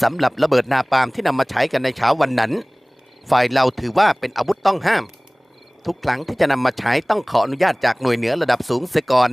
สำหรับระเบิดนาปาล์มที่นำมาใช้กันในเช้าวันนั้น ฝ่ายเราถือว่าเป็นอาวุธต้องห้าม ทุกครั้งที่จะนำมาใช้ต้องขออนุญาตจากหน่วยเหนือระดับสูงเสียก่อน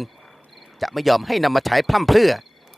จะไม่ยอมให้นำมาใช้พร่ำเพรื่อ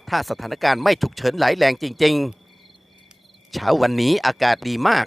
ถ้าสถานการณ์ไม่ฉุกเฉินไหลแรงจริง ๆ เช้าวันนี้อากาศดีมาก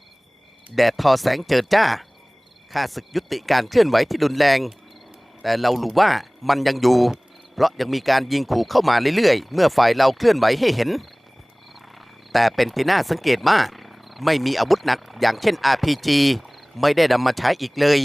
แดดทอแสงเจิดจ้าข้าศึกยุติการเคลื่อนไหวที่รุนแรง แต่เรารู้ว่ามันยังอยู่ เพราะยังมีการยิงขู่เข้ามาเรื่อยๆ เมื่อฝ่ายเราเคลื่อนไหวให้เห็น แต่เป็นที่น่าสังเกตมาก ไม่มีอาวุธหนักอย่างเช่น RPG ไม่ได้นำมาใช้อีกเลย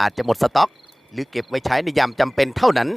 อาจจะหมดสต็อก หรือเก็บไว้ใช้ในยามจำเป็นเท่านั้น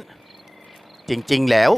จริงๆ แล้ว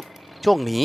ช่วงนี้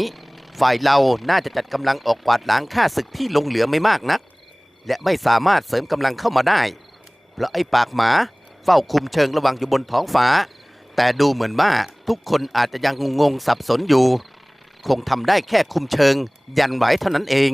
ฝ่ายเราน่าจะจัดกำลังออกกวาดล้างค่าศึกที่ลงเหลือไม่มากนัก และไม่สามารถเสริมกำลังเข้ามาได้ เพราะไอ้ปากหมาเฝ้าคุมเชิงระวังอยู่บนท้องฟ้า แต่ดูเหมือนว่าทุกคนอาจจะยังงงสับสนอยู่ คงทำได้แค่คุมเชิง ยันไหวเท่านั้นเอง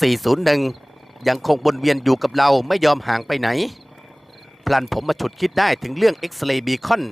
401 ยังคงวนเวียนอยู่กับเราไม่ยอมห่างไปไหน พลันผมมาฉุดคิดได้ถึงเรื่องเอ็กซเรย์บีคอน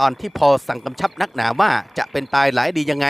ตอนที่พอสั่งกำชับนักหนาว่าจะเป็นตายหลายดียังไง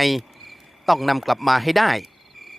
ต้องนำกลับมาให้ได้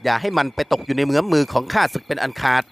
อย่าให้มันไปตกอยู่ในเมือมือของข้าศึกเป็นอันขาด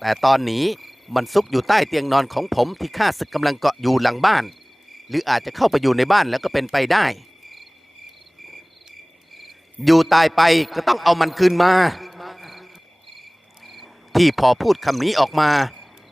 แต่ตอนนี้มันซุกอยู่ใต้เตียงนอนของผมที่ข้าศึกกำลังเกาะอยู่หลังบ้าน หรืออาจจะเข้าไปอยู่ในบ้านแล้วก็เป็นไปได้ อยู่ตายไปก็ต้องเอามันคืนมา ที่พอพูดคำนี้ออกมา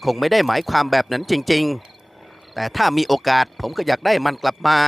คงไม่ได้หมายความแบบนั้นจริง ๆ แต่ถ้ามีโอกาสผมก็อยากได้มันกลับมา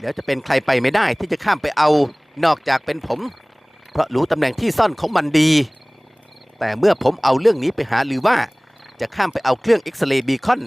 แล้วจะเป็นใครไปไม่ได้ที่จะข้ามไปเอา นอกจากเป็นผม เพราะรู้ตำแหน่งที่ซ่อนของมันดี แต่เมื่อผมเอาเรื่องนี้ไปหาหรือว่า จะข้ามไปเอาเครื่องเอ็กซเรย์บีคอน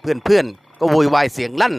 เพื่อนๆ ก็โวยวายเสียงลั่น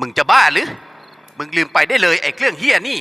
มึงจะบ้าหรือ มึงลืมไปได้เลยไอ้เครื่องเฮียนี่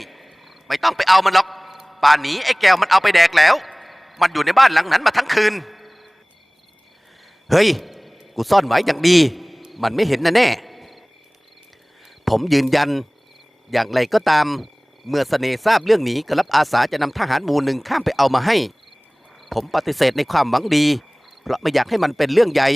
ไม่ต้องไปเอามันหรอก ป่านนี้ไอ้แก้วมันเอาไปแดกแล้ว มันอยู่ในบ้านหลังนั้นมาทั้งคืน เฮ้ย กูซ่อนไว้อย่างดี มันไม่เห็นนะแน่ ผมยืนยัน อย่างไรก็ตาม เมื่อเสน่ห์ทราบเรื่องนี้ก็รับอาสาจะนำทหารหมู่หนึ่งข้ามไปเอามาให้ ผมปฏิเสธในความหวังดี เพราะไม่อยากให้มันเป็นเรื่องใหญ่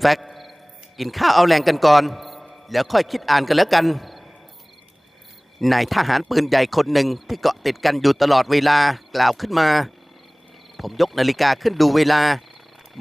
แฟกกินข้าวเอาแรงกันก่อน แล้วค่อยคิดอ่านกันแล้วกัน นายทหารปืนใหญ่คนหนึ่งที่เกาะติดกันอยู่ตลอดเวลากล่าวขึ้นมา ผมยกนาฬิกาขึ้นดูเวลา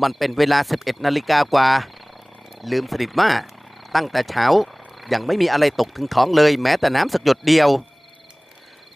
มันเป็นเวลา 11 นาฬิกากว่า ลืมสนิทว่าตั้งแต่เช้ายังไม่มีอะไรตกถึงท้องเลยแม้แต่น้ำสักหยดเดียว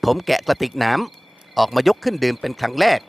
ผมแกะกระติกน้ำออกมายกขึ้นดื่มเป็นครั้งแรก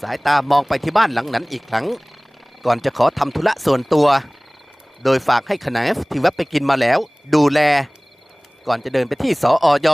สายตามองไปที่บ้านหลังนั้นอีกครั้ง ก่อนจะขอทำธุระส่วนตัว โดยฝากให้ขนายที่แวะไปกินมาแล้ว ดูแล ก่อนจะเดินไปที่สออย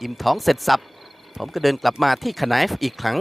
อิ่มท้องเสร็จสับ ผมก็เดินกลับมาที่ขนายอีกครั้ง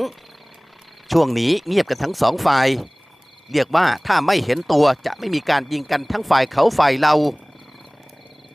ช่วงนี้เงียบกันทั้งสองฝ่าย เรียกว่าถ้าไม่เห็นตัวจะไม่มีการยิงกันทั้งฝ่ายเขาฝ่ายเรา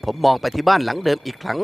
ผมมองไปที่บ้านหลังเดิมอีกครั้ง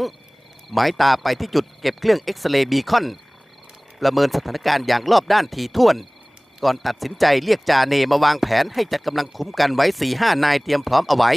หมายตาไปที่จุดเก็บเครื่องเอ็กซเรย์บีคอนประเมินสถานการณ์อย่างรอบด้านถี่ถ้วน ก่อนตัดสินใจเรียกจาเนมาวางแผนให้จัดกำลังคุ้มกันไว้4ี่ห้านายเตรียมพร้อมเอาไว้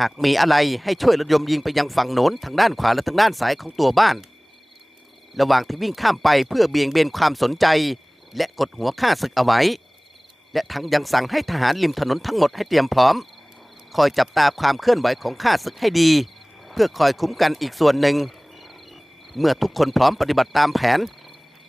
หากมีอะไรให้ช่วยระดมยิงไปยังฝั่งโน้นทางด้านขวาและทางด้านซ้ายของตัวบ้าน ระหว่างที่วิ่งข้ามไปเพื่อเบี่ยงเบนความสนใจ และกดหัวฆ่าศึกเอาไว้ และทั้งยังสั่งให้ทหารริมถนนทั้งหมดให้เตรียมพร้อม คอยจับตาความเคลื่อนไหวของข้าศึกให้ดี เพื่อคอยคุ้มกันอีกส่วนหนึ่ง เมื่อทุกคนพร้อมปฏิบัติตามแผน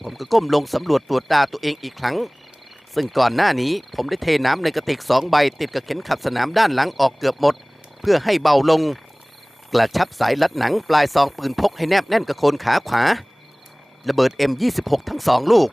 ผมก็ก้มลงสำรวจตรวจตาตัวเองอีกครั้งซึ่งก่อนหน้านี้ผมได้เทน้ำในกระติกสองใบติดกับเข็มขัดสนามด้านหลังออกเกือบหมด เพื่อให้เบาลง กระชับสายรัดหนังปลายซองปืนพกให้แนบแน่นกับโคนขาขวา ระเบิด M26 ทั้งสองลูก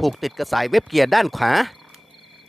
ผูกติดกับสายเว็บเกียร์ด้านขวา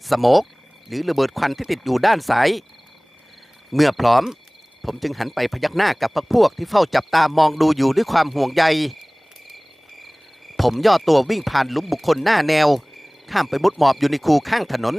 สโมกหรือระเบิดควันที่ติดอยู่ด้านซ้าย เมื่อพร้อม ผมจึงหันไปพยักหน้ากับพวกพวกที่เฝ้าจับตามองดูอยู่ด้วยความห่วงใย ผมย่อตัววิ่งผ่านหลุมบุคคลหน้าแนว ข้ามไปมุดหมอบอยู่ในคูข้างถนน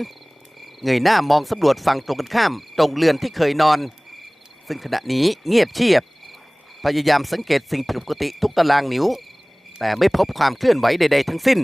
เงยหน้ามองสำรวจฝั่งตรงกันข้าม ตรงเรือนที่เคยนอน ซึ่งขณะนี้เงียบเชียบ พยายามสังเกตสิ่งผิดปกติทุกตารางนิ้ว แต่ไม่พบความเคลื่อนไหวใด ๆ ทั้งสิ้น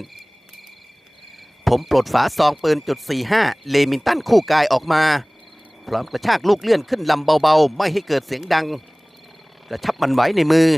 ผมปลดฝาซองปืนจุด45 เลมินตันคู่กายออกมา พร้อมกระชากลูกเลื่อนขึ้นลำเบาๆ ไม่ให้เกิดเสียงดัง กระชับมันไว้ในมือ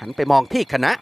หันไปมองที่คณะ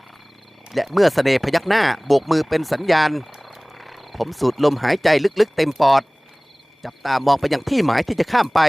และเมื่อเสน่พยักหน้าโบกมือเป็นสัญญาณ ผมสูดลมหายใจลึกๆเต็มปอด จับตามองไปยังที่หมายที่จะข้ามไป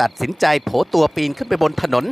ตัดสินใจโผตัวปีนขึ้นไปบนถนน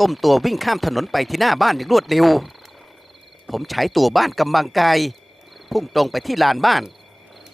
ก้มตัววิ่งข้ามถนนไปที่หน้าบ้านอย่างรวดเร็ว ผมใช้ตัวบ้านกำบังกายพุ่งตรงไปที่ลานบ้าน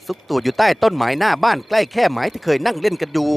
ซุกตัวอยู่ใต้ต้นไม้หน้าบ้านใกล้แค่ไม้ที่เคยนั่งเล่นกันอยู่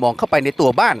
มองเข้าไปในตัวบ้าน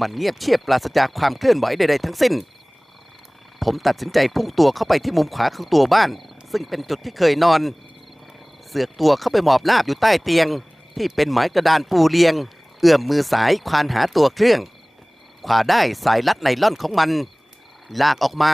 มันเงียบเชียบปราศจากความเคลื่อนไหวใดๆทั้งสิ้น ผมตัดสินใจพุ่งตัวเข้าไปที่มุมขวาของตัวบ้าน ซึ่งเป็นจุดที่เคยนอน เสือกตัวเข้าไปหมอบราบอยู่ใต้เตียง ที่เป็นไม้กระดานปูเรียง เอื้อมมือสายควานหาตัวเครื่องขวาได้สายลัดไนล่อนของมัน ลากออกมา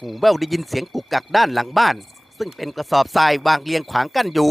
หูแว่วได้ยินเสียงกุกกักด้านหลังบ้าน ซึ่งเป็นกระสอบทรายวางเรียงขวางกั้นอยู่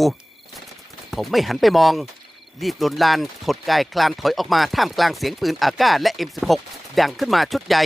ผมไม่หันไปมอง รีบลนลานถดกายคลานถอยออกมาท่ามกลางเสียงปืนอากาศและ M16 ดังขึ้นมาชุดใหญ่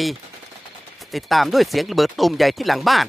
ติดตามด้วยเสียงระเบิดตูมใหญ่ที่หลังบ้าน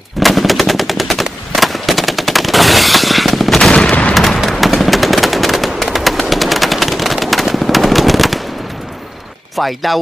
ฝ่ายเรา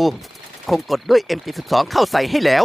คงกดด้วย M72 เข้าใส่ให้แล้ว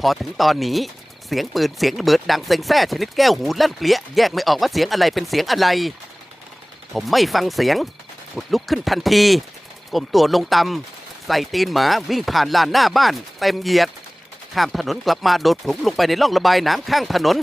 พอถึงตอนนี้เสียงปืนเสียงระเบิดดังเซ็งแซ่ชนิดแก้วหูลั่นเปลี้ยแยกไม่ออกว่าเสียงอะไรเป็นเสียงอะไร ผมไม่ฟังเสียงขุดลุกขึ้นทันทีก้มตัวลงตำใส่ตีนหมาวิ่งผ่านลานหน้าบ้านเต็มเหยียด ข้ามถนนกลับมาโดดผงลงไปในร่องระบายน้ำข้างถนน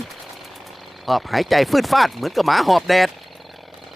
หอบหายใจฟืดฟาดเหมือนกับหมาหอบแดด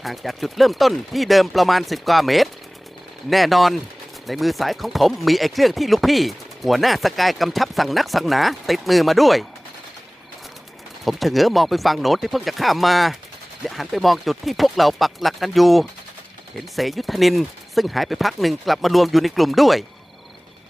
ห่างจากจุดเริ่มต้นที่เดิมประมาณ 10กว่าเมตร แน่นอน ในมือสายของผมมีไอ้เครื่องที่ลูกพี่ หัวหน้าสกายกำชับสั่งนักสั่งหนาติดมือมาด้วย ผมเฉงอมองไปฝั่งโน้นที่เพิ่งจะข้ามมาและหันไปมองจุดที่พวกเราปักหลักกันอยู่ เห็นเสยุทธนิน ซึ่งหายไปพักหนึ่งกลับมารวมอยู่ในกลุ่มด้วย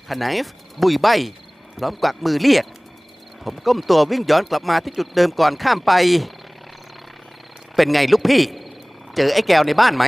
ขนายบุยใบพร้อมกวักมือเรียก ผมก้มตัววิ่งย้อนกลับมาที่จุดเดิมก่อนข้ามไป เป็นไงลูกพี่ เจอไอ้แก้วในบ้านไหม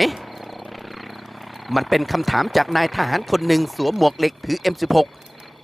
มันเป็นคำถามจากนายทหารคนหนึ่งสวมหมวกเหล็กถือ M16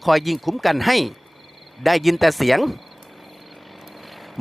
คอยยิงคุ้มกันให้ ได้ยินแต่เสียง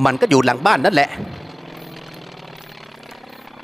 มันก็อยู่หลังบ้านนั่นแหละ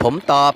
ผมตอบ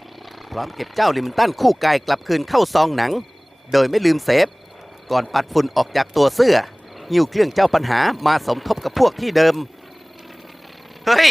พร้อมเก็บเจ้าลิมตันคู่กายกลับคืนเข้าซองหนัง โดยไม่ลืมเซฟ ก่อนปัดฝุ่นออกจากตัวเสื้อหิ้วเครื่องเจ้าปัญหามาสมทบกับพวกที่เดิม เฮ้ย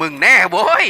มึงแน่โว้ย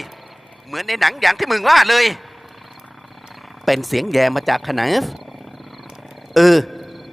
เหมือนในหนังอย่างที่มึงว่าเลย เป็นเสียงแย่มาจากขนาดเออ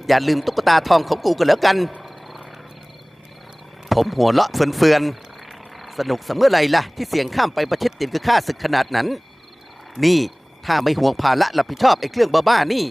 อย่าลืมตุ๊กตาทองของกูกันแล้วกัน ผมหัวเราะเฟือนๆ สนุกสำเมื่อไรล่ะ ที่เสียงข้ามไปประชิดติดคือค่าศึกขนาดนั้น นี่ถ้าไม่ห่วงภาระรับผิดชอบไอ้เครื่องบ้าๆนี่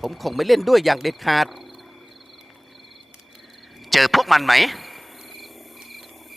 ผมคงไม่เล่นด้วยอย่างเด็ดขาด เจอพวกมันไหม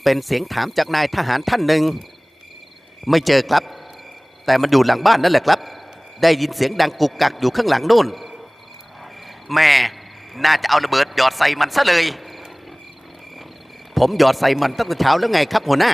เป็นเสียงถามจากนายทหารท่านหนึ่ง ไม่เจอครับ แต่มันอยู่หลังบ้านนั่นแหละครับ ได้ยินเสียงดังกุกกักอยู่ข้างหลังโน่น แม่น่าจะเอาระเบิดหยอดใส่มันซะเลย ผมหยอดใส่มันตั้งแต่เช้าแล้วไงครับหัวหน้า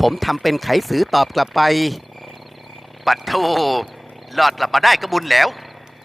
ผมทำเป็นไขสือตอบกลับไป ปัดโทหลอดกลับมาได้ก็บุญแล้ว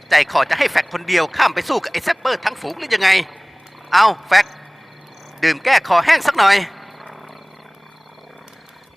ใจขอจะให้แฟกคนเดียวข้ามไปสู้กับไอ้แซปเปอร์ทั้งฝูงหรือยังไง เอาแฟกดื่มแก้คอแห้งสักหน่อย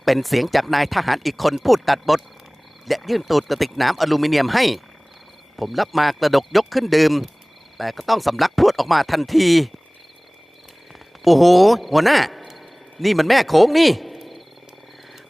เป็นเสียงจากนายทหารอีกคนพูดตัดบท และยื่นตูดกระติกน้ำอลูมิเนียมให้ ผมรับมากระดกยกขึ้นดื่ม แต่ก็ต้องสำลักพรวดออกมาทันที โอ้โห หัวหน้า นี่มันแม่โขงนี่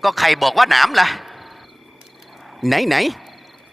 ก็ใครบอกว่านามล่ะ ไหนไหน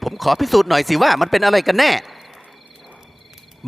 ผมขอพิสูจน์หน่อยสิว่ามันเป็นอะไรกันแน่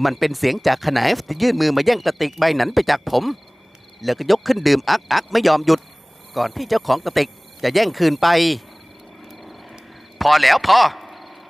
มันเป็นเสียงจากขนายที่ยื่นมือมาแย่งกระติกใบหนันไปจากผม แล้วก็ยกขึ้นดื่มอักอักไม่ยอมหยุด ก่อนที่เจ้าของกระติกจะแย่งคืนไป พอแล้วพอ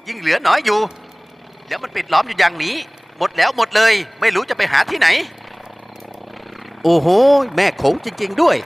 ยิ่งเหลือน้อยอยู่ แล้วมันปิดล้อมอยู่อย่างนี้ หมดแล้วหมดเลย ไม่รู้จะไปหาที่ไหน โอ้โห แม่โขงจริง ๆ ด้วย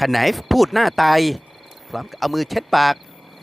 ขนายพูดหน้าตาย พร้อมกับเอามือเช็ดปาก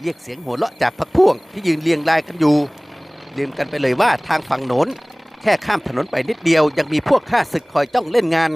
เรียกเสียงหัวเราะจากพักพวกที่ยืนเรียงรายกันอยู่ ลืมกันไปเลยว่าทางฝั่งโน้นแค่ข้ามถนนไปนิดเดียว ยังมีพวกข้าศึกคอยจ้องเล่นงาน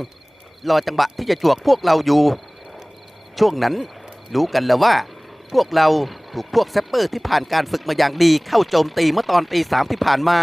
รอจังหวะที่จะจวกพวกเราอยู่ ช่วงนั้นรู้กันแล้วว่า พวกเราถูกพวกแซปเปอร์ที่ผ่านการฝึกมาอย่างดีเข้าโจมตีเมื่อตอนตีสามที่ผ่านมา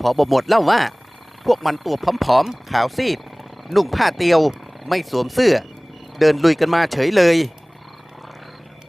พอบหมดเล่าว่า พวกมันตัวผอมๆ ขาวซีด นุ่งผ้าเตียว ไม่สวมเสื้อ เดินลุยกันมาเฉยเลย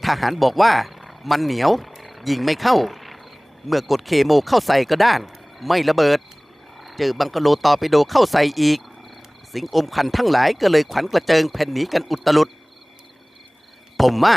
ทหารบอกว่ามันเหนียว ยิงไม่เข้า เมื่อกดเคโมเข้าใส่ก็ด้าน ไม่ระเบิด เจอบังกะโลตอไปโดเข้าใส่อีก สิงอมควันทั้งหลายก็เลยขวัญกระเจิงแผ่นหนีกันอุตลุด ผมว่า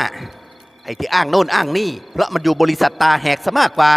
ไอ้ที่อ้างโน่นอ้างนี่ เพราะมันอยู่บริษัทตาแหกซะมากกว่า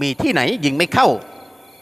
มีที่ไหนยิงไม่เข้า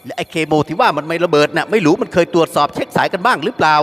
และไอเคโมที่ว่ามันไม่ระเบิดน่ะไม่รู้มันเคยตรวจสอบเช็คสายกันบ้างหรือเปล่า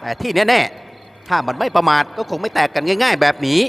แต่ที่แน่ๆ ถ้ามันไม่ประมาทก็คงไม่แตกกันง่าย ๆ แบบนี้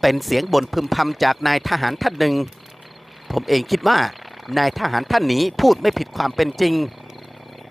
เป็นเสียงบ่นพึมพำจากนายทหารท่านหนึ่ง ผมเองคิดว่านายทหารท่านนี้พูดไม่ผิดความเป็นจริง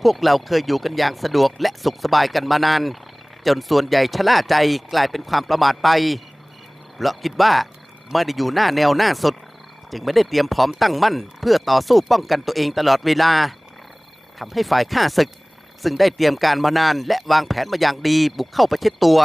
พวกเราเคยอยู่กันอย่างสะดวกและสุขสบายกันมานาน จนส่วนใหญ่ชะล่าใจกลายเป็นความประมาทไป เพราะคิดว่าไม่ได้อยู่หน้าแนวหน้าสุด จึงไม่ได้เตรียมพร้อมตั้งมั่น เพื่อต่อสู้ป้องกันตัวเองตลอดเวลาทำให้ฝ่ายข้าศึก ซึ่งได้เตรียมการมานานและวางแผนมาอย่างดีบุกเข้าประชิดตัว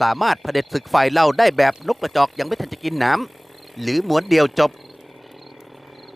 สามารถเผด็จศึกฝ่ายเราได้แบบนกกระจอกยังไม่ทันจะกินน้ำหรือหมวนเดียวจบ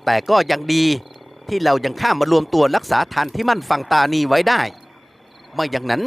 แต่ก็ยังดีที่เรายังข้ามมารวมตัวรักษาฐานที่มั่นฝั่งตานีไว้ได้ ไม่อย่างนั้น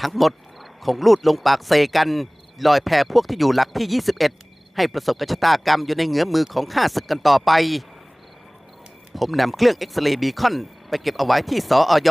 ทั้งหมด คงลูดลงปากเซกัน ลอยแพพวกที่อยู่หลักที่ 21 ให้ประสบกับชะตากรรมอยู่ในเงื้อมือของข้าศึกกันต่อไป ผมนำเครื่องเอ็กซเรย์บีคอนไปเก็บเอาไว้ที่สออย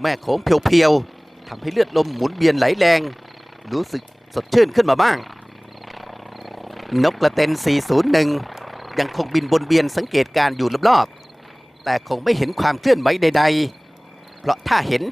แม่โขงเพียวๆทำให้เลือดลมหมุนเวียนไหลแรง รู้สึกสดชื่นขึ้นมาบ้าง นกกระเต็น401 ยังคงบินบนเวียนสังเกตการอยู่รอบๆแต่คงไม่เห็นความเคลื่อนไหวใดๆ เพราะถ้าเห็น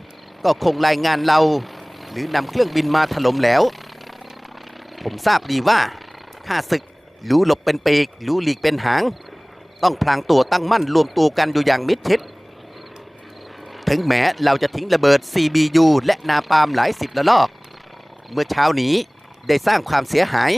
ก็คงรายงานเรา หรือนำเครื่องบินมาถล่มแล้ว ผมทราบดีว่าข้าศึกรู้หลบเป็นปีกรู้หลีกเป็นหาง ต้องพลางตัวตั้งมั่นรวมตัวกันอยู่อย่างมิดชิด ถึงแม้เราจะทิ้งระเบิด CBU และนาปาล์มหลายสิบละลอก เมื่อเช้านี้ได้สร้างความเสียหาย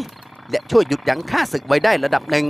และช่วยหยุดยั้งข้าศึกไว้ได้ระดับหนึ่ง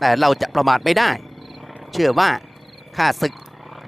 แต่เราจะประมาทไม่ได้ เชื่อว่าข้าศึก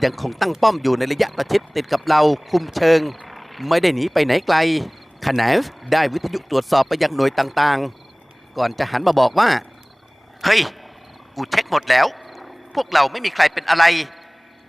ยังคงตั้งป้อมอยู่ในระยะประชิดติดกับเราคุมเชิง ไม่ได้หนีไปไหนไกลขนายได้วิทยุตรวจสอบไปยังหน่วยต่างๆ ก่อนจะหันมาบอกว่า เฮ้ย กูเช็คหมดแล้ว พวกเราไม่มีใครเป็นอะไร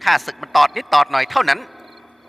ข้าศึกมันตอดนิดตอดหน่อยเท่านั้น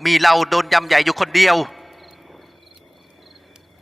มีเราโดนยำใหญ่อยู่คนเดียว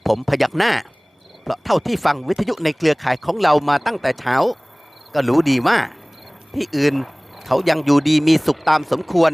ผมพยักหน้า เพราะเท่าที่ฟังวิทยุในเครือข่ายของเรามาตั้งแต่เช้า ก็รู้ดีว่า ที่อื่นเขายังอยู่ดีมีสุขตามสมควร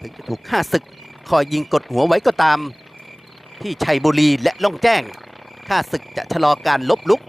ถึงจะถูกฆ่าศึก คอยยิงกดหัวไว้ก็ตาม ที่ชัยบุรีและล่องแจ้งข้าศึกจะชะลอการลบลุก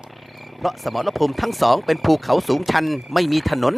เพราะสมรภูมิทั้งสองเป็นภูเขาสูงชันไม่มีถนน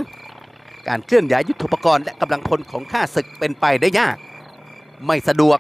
การเคลื่อนย้ายยุทธปกรณ์และกำลังพลของข้าศึกเป็นไปได้ยาก ไม่สะดวก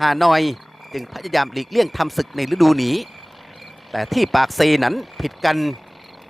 ฮานอยจึงพยายามหลีกเลี่ยงทำศึกในฤดูนี้ แต่ที่ปากเซนั้นผิดกัน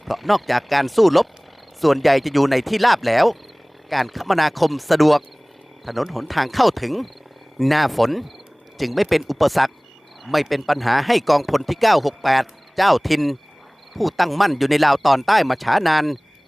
เพราะนอกจากการสู้รบส่วนใหญ่จะอยู่ในที่ราบแล้ว การคมนาคมสะดวก ถนนหนทางเข้าถึง หน้าฝนจึงไม่เป็นอุปสรรคไม่เป็นปัญหาให้กองพลที่ 968 เจ้าทิน ผู้ตั้งมั่นอยู่ในลาวตอนใต้มาช้านาน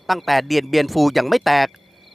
ตั้งแต่เดียนเบียนฟูยังไม่แตก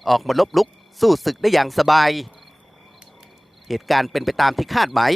ออกมาลบลุกสู้ศึกได้อย่างสบาย เหตุการณ์เป็นไปตามที่คาดหมาย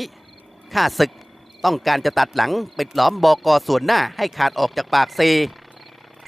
ข้าศึกต้องการจะตัดหลังปิดล้อมบกส่วนหน้าให้ขาดออกจากปากเซ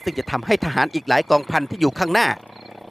ซึ่งจะทำให้ทหารอีกหลายกองพันที่อยู่ข้างหน้า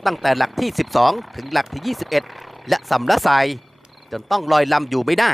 ตั้งแต่หลักที่ 12 ถึงหลักที่ 21 และสำละทราย จนต้องลอยลำอยู่ไม่ได้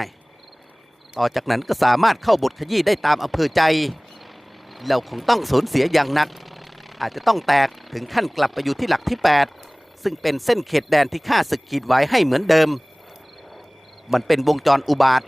ต่อจากนั้นก็สามารถเข้าบทขยี้ได้ตามอำเภอใจ เราคงต้องสูญเสียอย่างหนัก อาจจะต้องแตกถึงขั้นกลับไปอยู่ที่หลักที่ 8 ซึ่งเป็นเส้นเขตแดนที่ข้าศึกขีดไว้ให้เหมือนเดิม มันเป็นวงจรอุบาท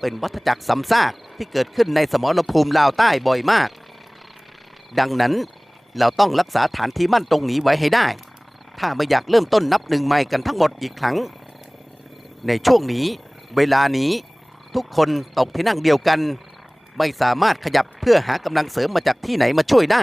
เป็นวัฏจักรซ้ำซากที่เกิดขึ้นในสมรภูมิลาวใต้บ่อยมาก ดังนั้นเราต้องรักษาฐานที่มั่นตรงนี้ไว้ให้ได้ ถ้าไม่อยากเริ่มต้นนับหนึ่งใหม่กันทั้งหมดอีกครั้ง ในช่วงนี้เวลานี้ทุกคนตกที่นั่งเดียวกัน ไม่สามารถขยับเพื่อหากำลังเสริมมาจากที่ไหนมาช่วยได้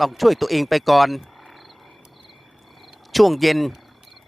ต้องช่วยตัวเองไปก่อน ช่วงเย็น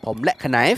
ผมและขนาย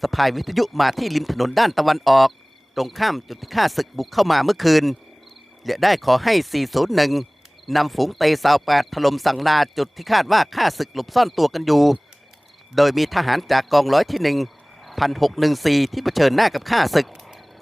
สะพายวิทยุมาที่ริมถนนด้านตะวันออก ตรงข้ามจุดที่ข้าศึกบุกเข้ามาเมื่อคืนและได้ขอให้ 401 นำฝูงเตซาวแปดถล่มสั่งลาจุดที่คาดว่าข้าศึกหลบซ่อนตัวกันอยู่ โดยมีทหารจากกองร้อยที่1 1614 ที่เผชิญหน้ากับข้าศึก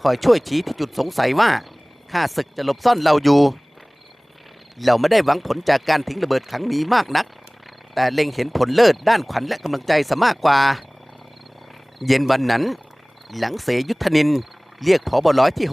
คอยช่วยชี้ที่จุดสงสัยว่าข้าศึกจะหลบซ่อนเราอยู่ เราไม่ได้หวังผลจากการทิ้งระเบิดครั้งนี้มากนัก แต่เล็งเห็นผลเลิศด้านขวัญและกำลังใจซะมากกว่า เย็นวันนั้น หลังเสยุทธนินเรียกผอบร้อยที่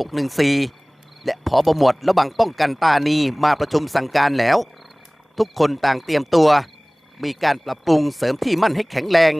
614 และผอบหมวดระบังป้องกันตานีมาประชุมสั่งการแล้ว ทุกคนต่างเตรียมตัว มีการปรับปรุงเสริมที่มั่นให้แข็งแรง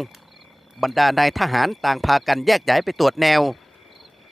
บรรดานายทหารต่างพากันแยกย้ายไปตรวจแนว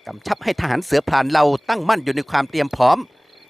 กำชับให้ทหารเสือพรานเราตั้งมั่นอยู่ในความเตรียมพร้อม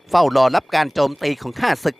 เฝ้ารอรับการโจมตีของข้าศึก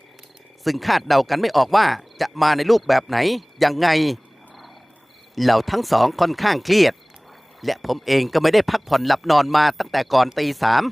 ซึ่งคาดเดากันไม่ออกว่าจะมาในรูปแบบไหนยังไงเราทั้งสองค่อนข้างเครียด และผมเองก็ไม่ได้พักผ่อนหลับนอนมาตั้งแต่ก่อนตีสาม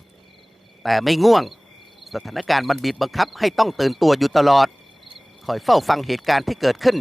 แต่ไม่ง่วง สถานการณ์มันบีบบังคับให้ต้องตื่นตัวอยู่ตลอด คอยเฝ้าฟังเหตุการณ์ที่เกิดขึ้น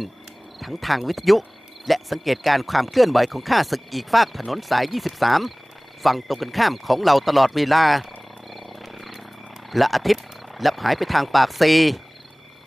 ทั้งทางวิทยุ และสังเกตการความเคลื่อนไหวของข้าศึกอีกฝากถนนสาย 23 ฝั่งตรงกันข้ามของเราตลอดเวลาพระอาทิตย์ลับหายไปทางปากเซ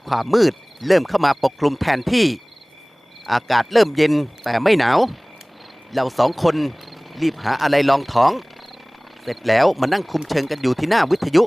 ความมืดเริ่มเข้ามาปกคลุมแทนที่ อากาศเริ่มเย็นแต่ไม่หนาว เราสองคนรีบหาอะไรรองท้อง เสร็จแล้วมานั่งคุมเชิงกันอยู่ที่หน้าวิทยุ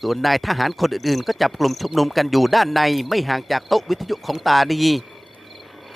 ส่วนนายทหารคนอื่นๆ ก็จับกลุ่มชุมนุมกันอยู่ด้านในไม่ห่างจากโต๊ะวิทยุของตานี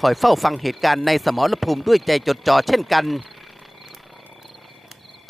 อยเฝ้าฟังเหตุการณ์ในสมรภูมิด้วยใจจดจ่อเช่นกัน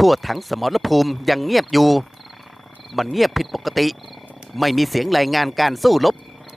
ทั่วทั้งสมรภูมิยังเงียบอยู่ มันเงียบผิดปกติ ไม่มีเสียงรายงานการสู้รบ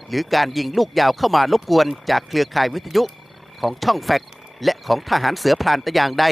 หรือการยิงลูกยาวเข้ามารบกวนจากเครือข่ายวิทยุของช่องแฟกและของทหารเสือพรานแต่อย่างใด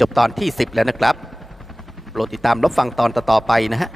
จบตอนที่ 10 แล้วนะครับโปรดติดตามรับฟังตอนต่อๆไปนะฮะ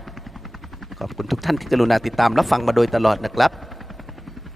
ขอบคุณทุกท่านที่กรุณาติดตามรับฟังมาโดยตลอดนะครับ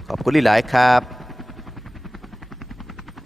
ขอบคุณหลายครับ